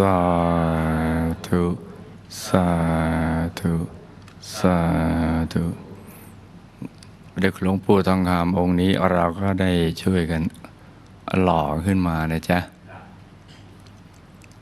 สาธุสาธุสาธุเด็กหลวงปู่ทองคำองค์นี้เราก็ได้ช่วยกันหล่อขึ้นมานะจ๊ะ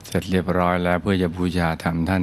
เสร็จเรียบร้อยแล้วเพื่อจะบูชาธรรมท่าน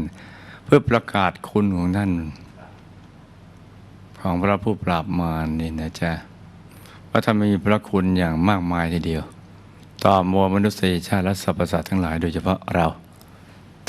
เพื่อประกาศคุณของท่าน ของพระผู้ปราบมารนี่นะจ๊ะว่าท่านมีพระคุณอย่างมากมายทีเดียว ต่อมวลมนุษยชาติและสรรพสัตว์ทั้งหลายโดยเฉพาะเรา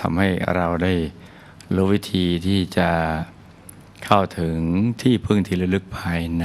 ทำให้เราได้รู้วิธีที่จะเข้าถึงที่พึ่งที่ระลึกภายใน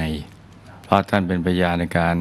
เพราะท่านเป็นพยานในการ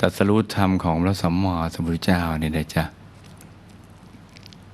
ตรัสรู้ธรรมของพระสัมมาสัมพุทธเจ้านี่นะจ๊ะ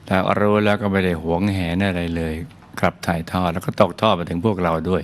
แล้วรู้แล้วก็ไม่ได้หวงแหนอะไรเลย กลับถ่ายทอดแล้วก็ตกทอดไปถึงพวกเราด้วย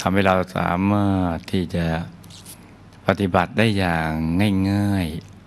ทำให้เราสามารถที่จะปฏิบัติได้อย่างง่ายๆ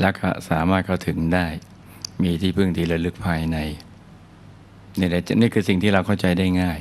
แล้วก็สามารถเข้าถึงได้ มีที่พึ่งที่ระลึกภายในนี่แหละนี่คือสิ่งที่เราเข้าใจได้ง่าย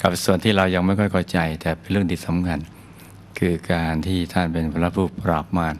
กับส่วนที่เรายังไม่ค่อยเข้าใจ แต่เป็นเรื่องที่สำคัญ คือการที่ท่านเป็นพระผู้ปราบมาร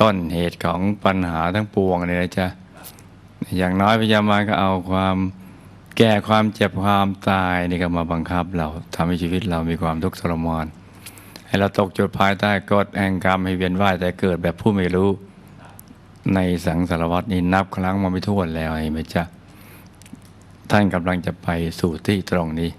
ต้นเหตุของปัญหาทั้งปวงเนี่ยนะจ๊ะอย่างน้อยพญามารก็เอาความแก่ความเจ็บความตายนี่ก็มาบังคับ เราทำให้ชีวิตเรามีความทุกข์ทรมานให้เราตกจุดภายใต้กฎแห่งกรรมให้เวียนว่ายแต่เกิดแบบผู้ไม่รู้ ในสังสารวัตนี้นับครั้งมาไม่ถ้วนแล้วเห็นไหมจ๊ะท่านกำลังจะไปสู่ที่ตรงนี้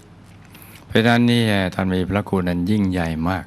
เพราะฉะนั้นนี่ท่านมีพระคุณนั้นยิ่งใหญ่มาก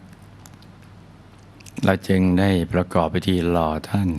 เราจึงได้ประกอบพิธีหล่อท่าน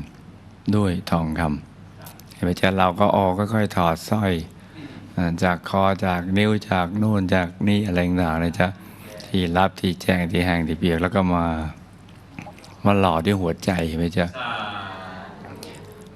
ด้วยทองคำเห็นไหมจ๊ะเราก็ออกค่อยๆถอดสร้อยจากคอจากนิ้วจากนู่นจากนี่อะไรต่างๆนะจ๊ะที่รับที่แจ้งที่แห้งที่เปียกแล้วก็มามาหล่อด้วยหัวใจเห็นไหมจ๊ะ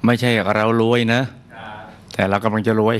ไม่ใช่เรารวยนะ แต่เรากำลังจะรวย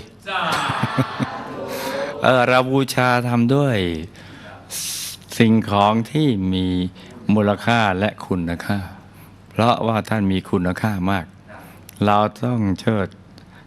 เออเราบูชาทำด้วย สิ่งของที่มีมูลค่าและคุณค่า เพราะว่าท่านมีคุณค่ามาก เราต้องเชิด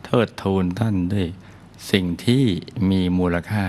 เทิดทูนท่านด้วยสิ่งที่มีมูลค่า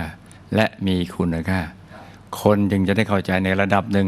และมีคุณค่า คนจึงจะได้เข้าใจในระดับหนึ่ง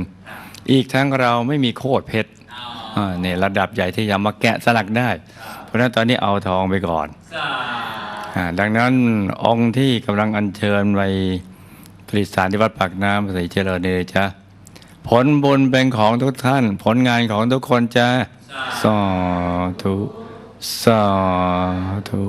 อีกทั้งเราไม่มีโคตรเพชรอ่าเนี่ยระดับใหญ่ที่จะมาแกะสลักได้ เพราะฉะนั้นตอนนี้เอาทองไปก่อนอาดังนั้นองค์ที่กำลังอัญเชิญไปผลิตสารที่วัดปากน้ำใส่เจริญเนี่ยจะผลบุญเป็นของทุกท่าน ผลงานของทุกคนจะสาธุสาธุ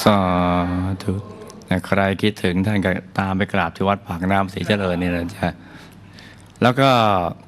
สาธุนะใครคิดถึงท่านก็ตามไปกราบที่วัดปากน้ำสีเจริญนี่นะจ๊ะแล้วก็พ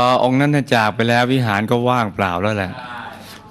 อองค์นั้นจากไปแล้ววิหารก็ว่างเปล่าแล้วแหละ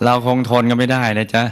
เราคงทนกันไม่ได้นะจ๊ะ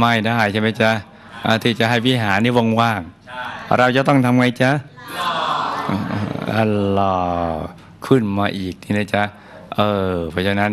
ไม่ได้ใช่ไหมจ๊ะที่จะให้วิหารนี่ว่างๆเราจะต้องทำไงจ๊ะอัลลอฮ์ขึ้นมาอีกทีนะจ๊ะเออเพราะฉะนั้น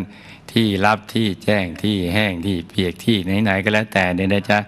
ที่รับที่แจ้งที่แห้งที่เปียกที่ไหนๆก็แล้วแต่เนี่ยนะจ๊ะ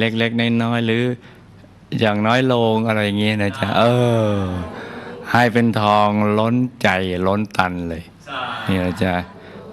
เล็กๆน้อยๆหรืออย่างน้อยโลงอะไรอย่างเงี้ยนะจ๊ะเออ ให้เป็นทองล้นใจล้นตันเลย นี่นะจ๊ะ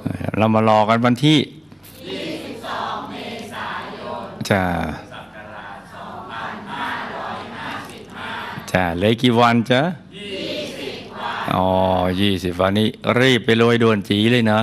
เอ่อเรามารอกันวันที่22เมษายนจ้าจ้าเหลือกี่วันจ๊ะ20วันอ๋อ20วันนี้ รีบไปโรยด่วนจีเลยนะ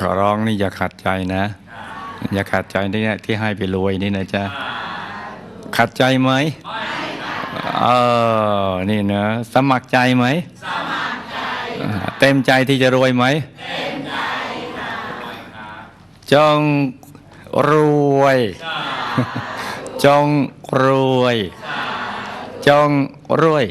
ขอร้องนี่อย่าขัดใจนะ อย่าขัดใจนี่นะที่ให้ไปโรยนี่นะจ๊ะขัดใจไหม เออ นี่เนะสมัครใจไหม สมัครใจ เต็มใจที่จะรวยไหม เต็มใจจงรวย จงรวย จงรวย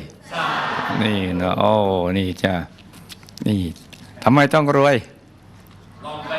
นี่นะโอ้ นี่จ้ะนี่ทำไมต้องรวยลองไป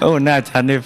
โอ้หน้าฉันนี่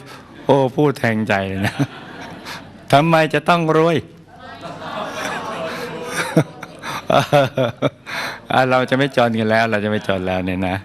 โอ้พูดแทงใจเลยนะทำไมจะต้องรวย เราจะไม่จนกันแล้ว เราจะไม่จนแล้วเนี่ยนะ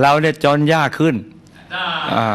เราเนี่ยจนยากขึ้นอ่า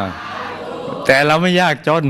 แต่เราไม่ยากจน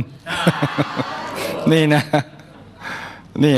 นี่นะ นี่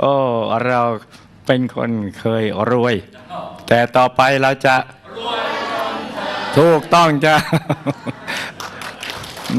โอ้ เราเป็นคนเคยรวย แต่ต่อไปเราจะถูกต้องจ้ะ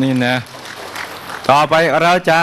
นี่นะ ต่อไปเราจะ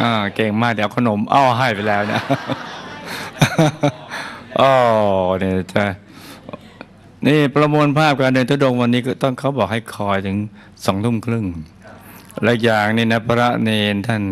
อ่าเก่งมากเดี๋ยวขนมอ้อให้ไปแล้วนะโอ้เนี่ยจะนี่ประมวลภาพการเดินทุดงวันนี้ก็ต้องเขาบอกให้คอยถึงสองทุ่มครึ่ง และอย่างนี้นะพระเนนท่าน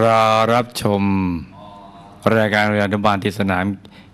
รอรับชมรายการเรืออนุบาลที่สนาม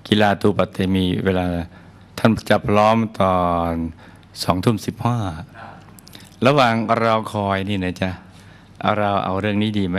กีฬาตูปัตเตมีเวลาท่านจะพร้อมตอนสองทุ่มสิบห้าระหว่างเราคอยนี่นะจ๊ะเอาเราเอาเรื่องนี้ดีไหม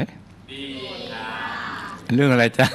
เรื่องอะไรจ๊ะ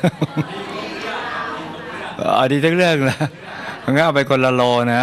เอาดีทั้งเรื่องนะงั้นเอาไปคนละโลนะ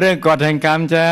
เรื่องกฎแห่งกรรมจ้า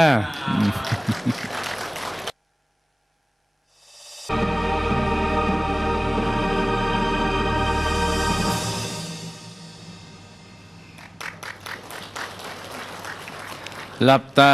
หลับตา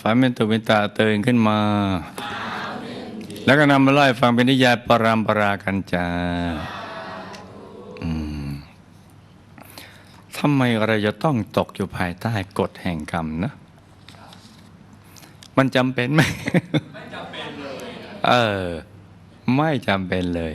ฝันเป็นตุเป็นตาตื่นขึ้นมา แล้วก็นำมาเล่าให้ฟังเป็นนิยายปรามปรากันจาอืมทำไมเราจะต้องตกอยู่ภายใต้กฎแห่งกรรมนะ มันจำเป็นไหมไม่จำเป็นเลย เออ ไม่จำเป็นเลย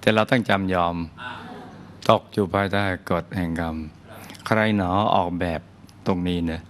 แต่เราต้องจำยอม ตกอยู่ภายใต้กฎแห่งกรรม ใครหนอออกแบบตรงนี้เนี่ย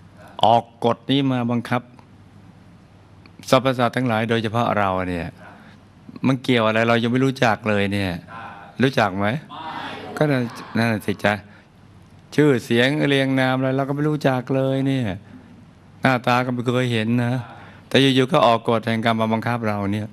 ออกกฎนี้มาบังคับสรรพสัตว์ทั้งหลายโดยเฉพาะเราเนี่ย มันเกี่ยวอะไรเรายังไม่รู้จักเลยเนี่ย รู้จักไหมก็นั่นนั่นนะสิจ๊ะชื่อเสียงเรียงนามอะไรเราก็ไม่รู้จักเลยเนี่ย หน้าตาก็ไม่เคยเห็นนะ แต่อยู่ๆก็ออกกฎแห่งกรรมมาบังคับเราเนี่ย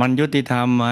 มันยุติธรรมไหม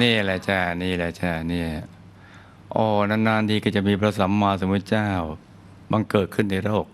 นี่แหละจ้านี่แหละจ้านี่โอ้นานๆทีก็จะมีพระสัมมาสัมพุทธเจ้าบังเกิดขึ้นในโลก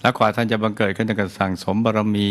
แล้วกว่าท่านจะบังเกิดขึ้นท่านก็สั่งสมบารมี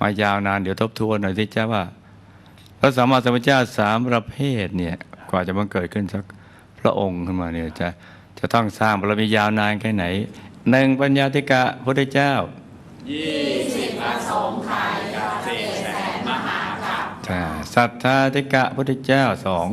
มายาวนานเดี๋ยวทบทวนหน่อยสิจ้าว่า พระสัมมาสัมพุทธเจ้าสามประเภทเนี่ยกว่าจะบังเกิดขึ้นสักพระองค์ขึ้นมาเนี่ยจะจะต้องสร้างบารมียาวนานแค่ไหนหนึ่งปัญญาธิกะพุทธเจ้าจ้าสัทธาธิกะพุทธเจ้าสอง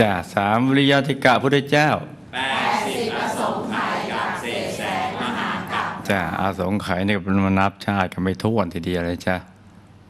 จ้าสามวิริยธิกะพุทธเจ้า จ้าอาสงไขยนี่เป็นมานับชาติกันไม่ท้วนทีเดียวเลยจ้า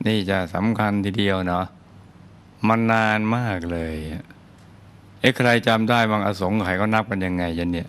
นี่จะสำคัญทีเดียวเนาะมันนานมากเลยเอ๊ะใครจำได้บางอสงไขยเขานับกันยังไงยันเนี่ย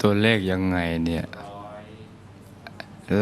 ตัวเลขยังไงเนี่ย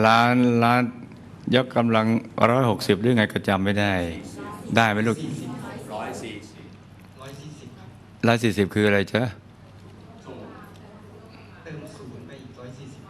ล้านล้านยกกำลังร้อยหกสิบหรือไงก็จำไม่ได้ ได้ไหมลูกร้อยสี่สิบร้อยสี่สิบคืออะไรจ๊ะ เติมศูนย์ไปอีกร้อยสี่สิบ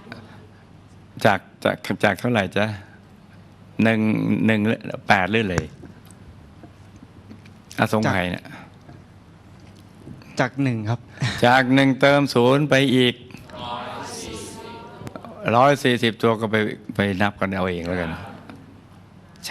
จากจากจากเท่าไหร่จ๊ะหนึ่งหนึ่งแปดหรือเลยอสงไขยเนี่ยจากหนึ่งครับ จากหนึ่งเติมศูนย์ไปอีกร้อยสี่สิบตัวก็ไปไปนับกันเอาเองแล้วกัน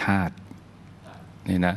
ชาติ นี่นะ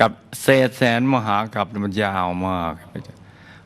กับเศษแสนมหากับมันยาวมาก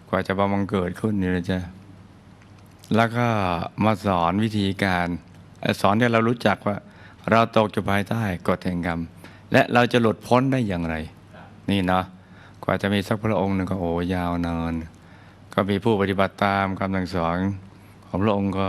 กว่าจะประมังเกิดขึ้นนี่นะจ๊ะ แล้วก็มาสอนวิธีการ สอนให้เรารู้จักว่า เราตกอยู่ภายใต้กฎแห่งกรรม และเราจะหลุดพ้นได้อย่างไร นี่เนาะกว่าจะมีสักพระองค์หนึ่งก็โอ้ยาวนานก็มีผู้ปฏิบัติตามคำสั่งสอนของพระองค์ก็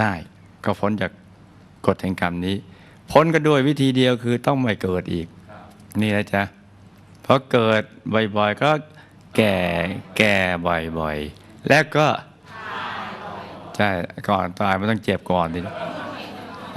ได้ก็พ้นจากกฎแห่งกรรมนี้ พ้นก็ด้วยวิธีเดียวคือต้องไม่เกิดอีก นี่นะจ๊ะเพราะเกิดบ่อยๆก็แก่แก่บ่อยๆ แล้วก็ ใช่ก่อนตายมันต้องเจ็บก่อนทีนี้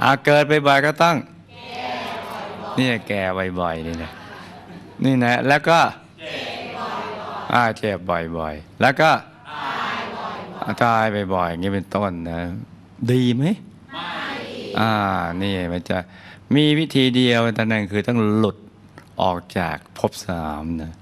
อาเกิดบ่อยๆก็ต้องนี่แก่บ่อยๆนี่นะนี่นะแล้วก็อาเจ็บบ่อยๆ แล้วก็ตายบ่อยๆอย่างนี้เป็นต้นนะ ดีไหมอ่า นี่มันจะมีวิธีเดียวแต่นั่นคือต้องหลุดออกจากภพสามนะ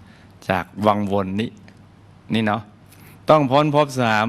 จากวังวนนี้ นี่เนาะต้องพ้นภพสาม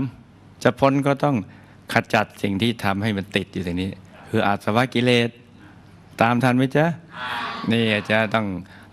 จะพ้นก็ต้อง ขจัดสิ่งที่ทำให้มันติดอยู่ตรงนี้ คืออาสวะกิเลสตามทันไหมจ๊ะนี่จะต้อง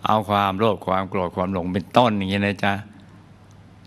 เอาความโลภความโกรธความหลงเป็นต้นอย่างนี้นะจ๊ะ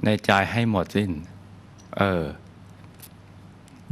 ในใจให้หมดสิ้น เออ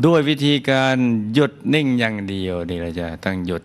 ด้วยวิธีการหยุดนิ่งอย่างเดียวนี่เราจะต้องหยุด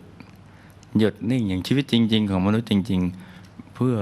หยุดนิ่งอย่างชีวิตจริง ๆ ของมนุษย์จริง ๆ เพื่อ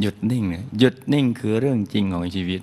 หยุดนิ่งเนี่ยหยุดนิ่งคือเรื่องจริงของชีวิต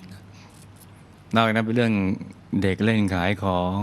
นอกจากนั้นเป็นเรื่อง เด็กเล่นขายของ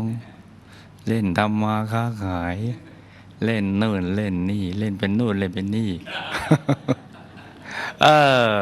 เล่นทำมาค้าขาย เล่นนู่นเล่นนี่ เล่นเป็นนู่นเล่นเป็นนี่ เออ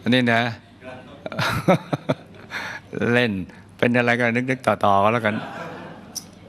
อันนี้นะ เล่นเป็นอะไรก็นึกๆต่อๆก็แล้วกัน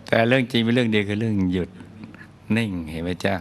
แต่เรื่องจริงเป็นเรื่องเดียวคือเรื่องหยุดนิ่งเห็นไหมจ๊ะ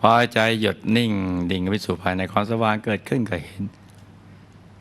พอใจหยุดนิ่ง ดิ่งไปสู่ภายในความสว่างเกิดขึ้นก็เห็น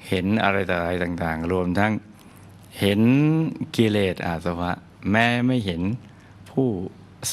เห็นอะไรต่ออะไรต่าง ๆ รวมทั้ง เห็นกิเลสอาสวะ แม้ไม่เห็นผู้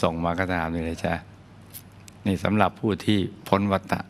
ส่งมาก็ตามนี่เลยจ้ะนี่สำหรับผู้ที่พ้นวัฏฏะ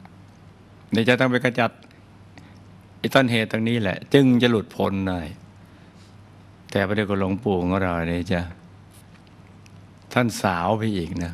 นี่จะต้องไปกระจัดไอ้ต้นเหตุตรงนี้แหละ จึงจะหลุดพ้นได้แต่พระเดชคุณหลวงปู่ของเราเนี่ยจะท่านสาวไปอีกนะ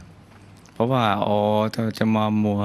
เพราะว่าอ๋อถ้าจะมามัว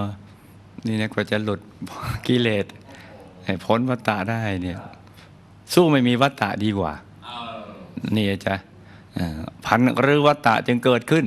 นี่นะกว่าจะหลุดกิเลสพ้นวัฏฏะได้เนี่ย สู้ไม่มีวัฏฏะดีกว่า นี่จ้ะอ่าพันหรือวัฏฏะจึงเกิดขึ้น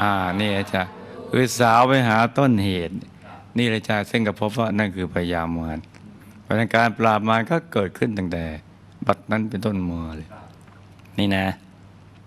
อ่านี่จ้ะคือสาวไปหาต้นเหตุ นี่เลยจ้ะซึ่งก็พบว่านั่นคือพยามารเพราะฉะนั้นการปราบมารก็เกิดขึ้นตั้งแต่ บัดนั้นเป็นต้นมาเลย นี่นะ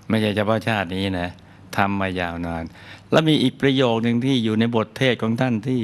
ไม่ใช่เฉพาะชาตินี้นะทำมายาวนาน แล้วมีอีกประโยคหนึ่งที่อยู่ในบทเทศของท่านที่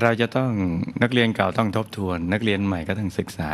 เราจะต้องนักเรียนเก่าต้องทบทวน นักเรียนใหม่ก็ต้องศึกษา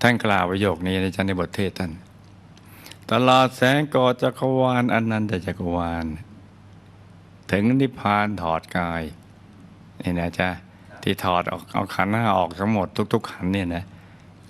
ท่านกล่าวประโยคนี้ในจันในบทเทศท่าน ตลอดแสงกอจักรวาลอนันตจักรวาล ถึงนิพพานถอดกายนี่นะจ๊ะที่ถอดออกเอาขันห้าออกทั้งหมดทุก ๆ ขันเนี่ยนะ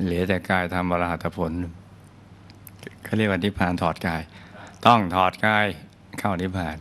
เหลือแต่กายทำอรหัตผลเขาเรียกว่านิพพานถอดกาย ต้องถอดกายเข้านิพพาน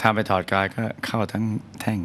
ถ้าไปถอดกายก็เข้าทั้งแท่ง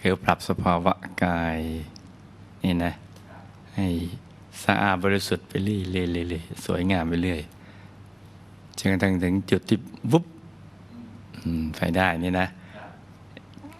คือปรับสภาวะกายนี่นะ ให้สะอาดบริสุทธิ์ไปเรื่อยๆๆสวยงามไปเรื่อยจนกระทั่งถึงจุดที่วุบอืมไปได้นี่นะ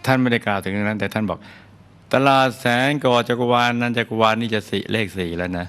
ท่านไม่ได้กล่าวถึงตรงนั้น แต่ท่านบอก ตลาดแสงก่อจักรวาลนั้นจักรวาลนี่จะสี่เลขสี่แล้วนะ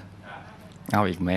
เอาอีกไหม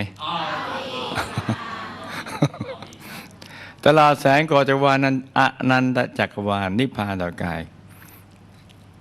ตลาดแสงก่อจักรวาลนั้นอนันตจักรวาลนิพพานต่อกาย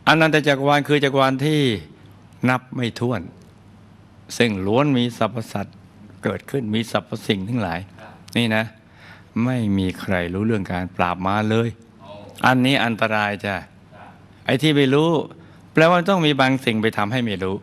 อนันตจักรวาลคือจักรวาลที่นับไม่ถ้วน ซึ่งล้วนมีสรรพสัตว์เกิดขึ้นมีสรรพสิ่งทั้งหลาย นี่นะ ไม่มีใครรู้เรื่องการปราบมาเลย อันนี้อันตรายจ้ะไอ้ที่ไม่รู้ แปลว่าต้องมีบางสิ่งไปทำให้ไม่รู้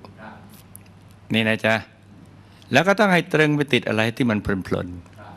นี่นะจ๊ะแล้วก็ต้องให้ตรึงไปติดอะไรที่มันเพลิน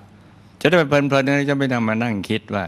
ๆจะได้ไปเพลินๆนะจะไม่ต้องมานั่งคิดว่า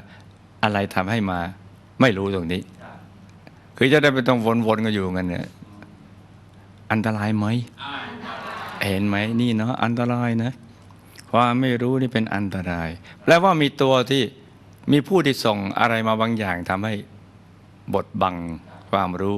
อะไรทำให้มา ไม่รู้ตรงนี้ คือจะได้ไม่ต้องวนๆกันอยู่กันเนี่ยอันตรายไหม เห็นไหมนี่เนาะอันตรายนะความไม่รู้นี่เป็นอันตราย แปลว่ามีตัวที่มีผู้ที่ส่งอะไรมาบางอย่างทำให้บดบังความรู้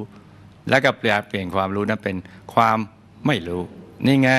แล้วก็เปลี่ยนเปลี่ยนความรู้นั้นเป็นความไม่รู้ นี่ไง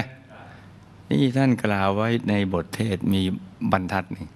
นี่ท่านกล่าวไว้ในบทเทศมีบรรทัดหนึ่ง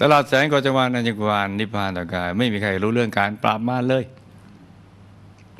ตลอดแสงกจวานอัญญกวานนิพพานต่อกาย ไม่มีใครรู้เรื่องการปราบมารเลย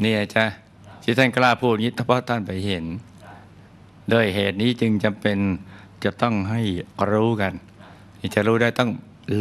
นี่ไงจ้ะที่ท่านกล้าพูดนี้เพราะท่านไปเห็น ด้วยเหตุนี้จึงจำเป็นจะต้องให้รู้กันที่จะรู้ได้ต้อง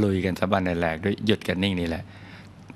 ลุยกันสะบันในแหลกด้วยหยุดกันนิ่งนี่แหละ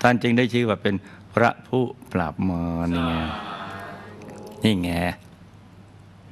ท่านจึงได้ชื่อว่าเป็นพระผู้ปราบมารนี่ไงนี่ไง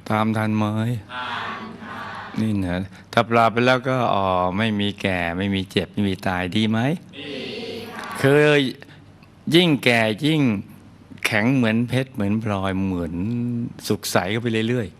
ตามทันไหมนี่นะถ้าปราบไปแล้วก็อ๋อไม่มีแก่ไม่มีเจ็บไม่มีตายดีไหมคือยิ่งแก่ยิ่งแข็งเหมือนเพชรเหมือนพลอยเหมือนสุกใสเข้าไปเรื่อยๆ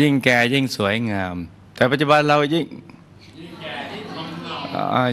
ยิ่งแก่ยิ่งสวยงาม แต่ปัจจุบันเรายิ่ง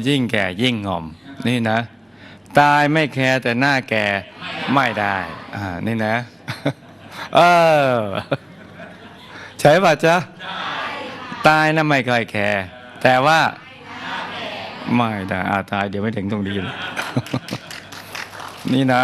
ยิ่งแก่ยิ่งงอม นี่นะ ตายไม่แคร์แต่หน้าแก่ไม่ได้นี่นะ เออ ใช่ป่ะจ๊ะ ตายนะไม่ค่อยแคร์แต่ว่าไม่ได้อาตายเดี๋ยวไม่ถึงตรงนี้เลยนี่นะ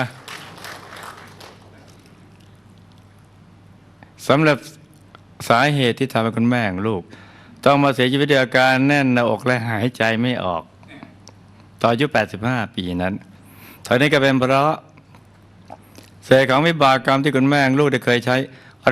สำหรับ สาเหตุที่ทำให้คุณแม่ของลูก ต้องมาเสียชีวิตด้วยอาการแน่นหน้าอกและหายใจไม่ออก ต่ออายุ 85 ปีนั้นท่านี้ก็เป็นเพราะเศษของวิบากกรรมที่คุณแม่งลูกได้เคยใช้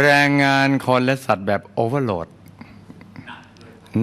แรงงานคนและสัตว์แบบโอเวอร์โหลด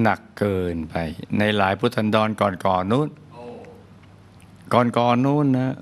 หนักเกินไป ในหลายพุทธันดรก่อนก่อนๆนู้นก่อนก่อนๆนู้นนะ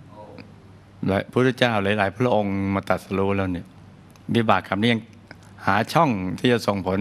หลายพระเจ้าหลายๆ พระองค์มาตัดสรู้แล้วเนี่ยวิบากกรรมนี้ยัง หาช่องที่จะส่งผล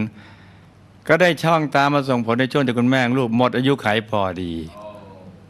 ก็ได้ช่องตามมาส่งผลในช่วงที่คุณแม่ของลูกหมดอายุไขพอดี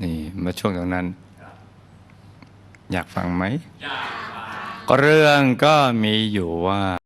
นี่มาช่วงตรงนั้น อยากฟังไหมอยากฟัเรื่องก็มีอยู่ว่า